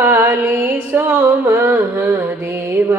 ಪಾಲಿಸೋ ಮಹಾದೇವ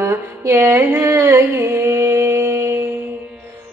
ಎನಗೆ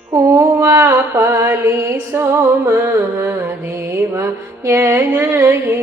ಹೂವ ಪಾಲಿಸೋ ಮಹಾದೇವ ಎನಗೆ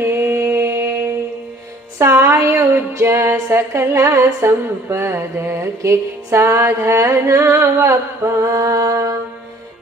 ಸಾಯುಜ್ಯ ಸಕಲ ಸಂಪದಕ್ಕೆ ಸಾಧನವಪ್ಪ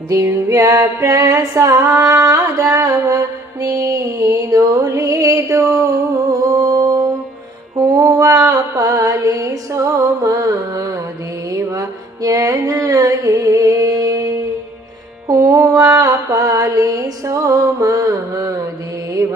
ದಿವ್ಯ ಪ್ರಸಾದವ ನೀನೊಲಿದು ಹೂವ ಪಾಲಿಸೋ ಮಹಾದೇವ ಎನಗೆ ಹೂವ ಪಾಲಿಸೋ ಮಹಾದೇವ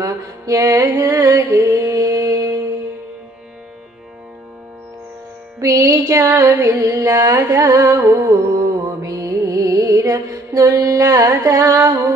ಎನಗೆ ಬೀಜವಿಲ್ಲದ ಹೂ ಬೀರ ನೊಲ್ಲದ ಹೂ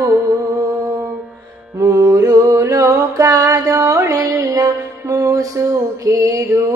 ಮುಸುಕಿದು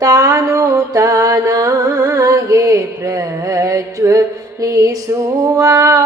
ತಾನು ತಾನಾಗೆ ಪ್ರಜ್ವಲಿಸುವ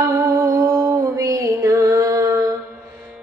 ಹೂವಿನ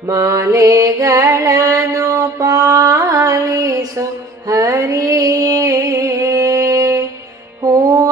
ಮಾಲೆಗಳನ್ನು ಪಾಲಿಸೋ ಹರಿಯೇ ಹೂವ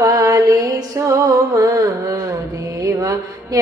ಪಾಲಿಸೋ ಮಹಾದೇವ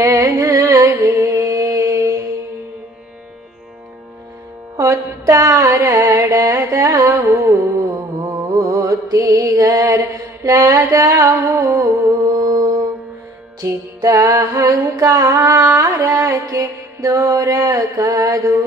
ಎನಗೆ ಹೊತ್ತಾರಡದ ಹೂ ಹೊತ್ತಿಗರಳದ ಹೂ ಚಿತ್ತಹಂಕಾರಕ್ಕೆ ದೊರಕದು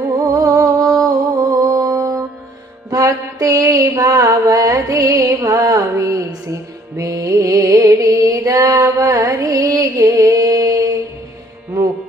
ಭಕ್ತಿ ಭಾವದಿ ಭಾವಿಸಿ ಬೇಡಿದವರಿಗೆ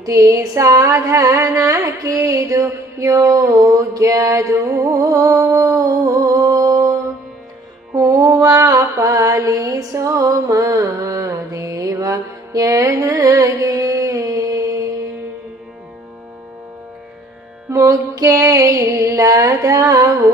ಮುಕ್ತಿ ಸಾಧನಕ್ಕಿದು ಯೋಗ್ಯದು ಹೂವ ಪಾಲಿಸೋ ಮಹಾದೇವ ಎನಗೆ ಮೊಗ್ಗೆ ಇಲ್ಲದ ಹೂ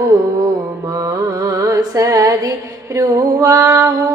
ಮಾಸದಿ ರುವಾಹು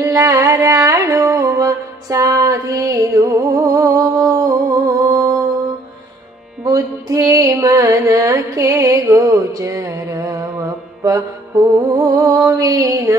ಸಂಜೆಯೆಲ್ಲರಳುವ ಸಾಧಿನು ಬುದ್ಧಿ ಮನಕ್ಕೆ ಗೋಚರವಪ್ಪ ಹೂವಿನ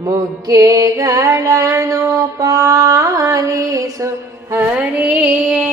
ಮೊಗ್ಗೆಗಳನ್ನು ಪಾಲಿಸು ಹರಿಯೇ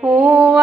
ಹೂವ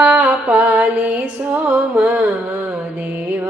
ಪಾಲಿಸೋ ಮಹಾದೇವ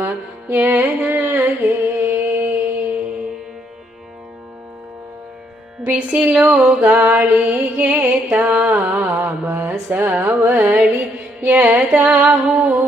ಎನಗೆ ಬಿಸಿಲು ಗಾಳಿಗೆ ತಾಮಸವಳಿ ಯದಾಹು.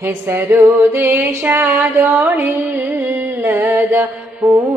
ಹೆಸರು ದೇಶದೋಳಿಲ್ಲದ ಹೂ.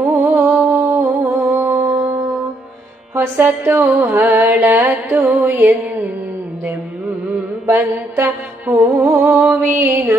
ಹೊಸತು ಹಳತು ಎಂದೆಂಬಂತ ಹೂವಿನ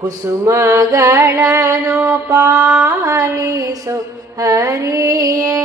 ಕುಸುಮಗಳನ್ನು ಪಾಲಿಸೋ ಹರಿಯೇ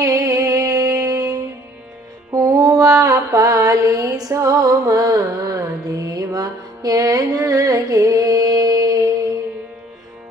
ಹೂವ ಪಾಲಿಸೋ ಮಹಾದೇವ ಎನಗೆ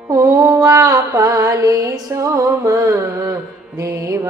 ಹೂವ ಪಾಲಿಸೋ ದೇವ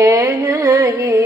ಎನಗೆ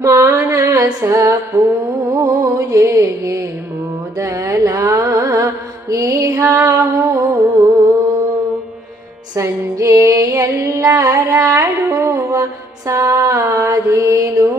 ಮಾನಸ ಪೂಜೆಗೆ ಮೊದಲ ಇಹಾವು ಸಂಜೆಯೆಲ್ಲರಡುವ ಸಾಧಿನು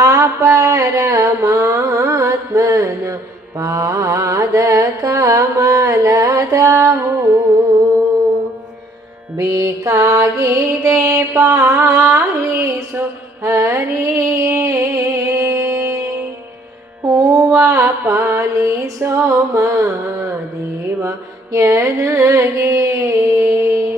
ಆ ಪರಮಾತ್ಮನ ಪಾದ ಕಮಲದ ಹೂ ಬೇಕಾಗಿದೆ ಪಾಲಿಸು ಹರಿಯೇ ಪಾಲಿಸೋ ಮಾದೇವ ಎನಗೆ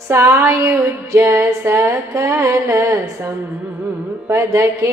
ಸಾಯುಜ್ಯ ಸಕಲ ಸಂಪದಕ್ಕೆ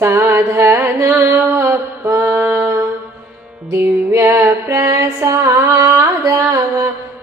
ಸಾಧನವಪ್ಪ ದಿವ್ಯ ಪ್ರಸಾದವ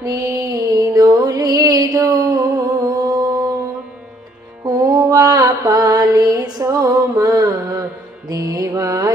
ನೀನೊಲಿದು ಹೂವ ಪಾಲಿಸೋ ದೇವಾಯನಗೆ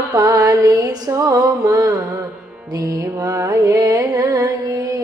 पाली सोमा देवाय नये।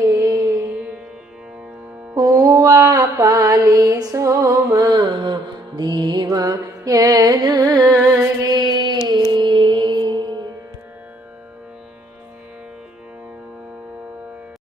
हुआ पाली सोमा देवाय नये।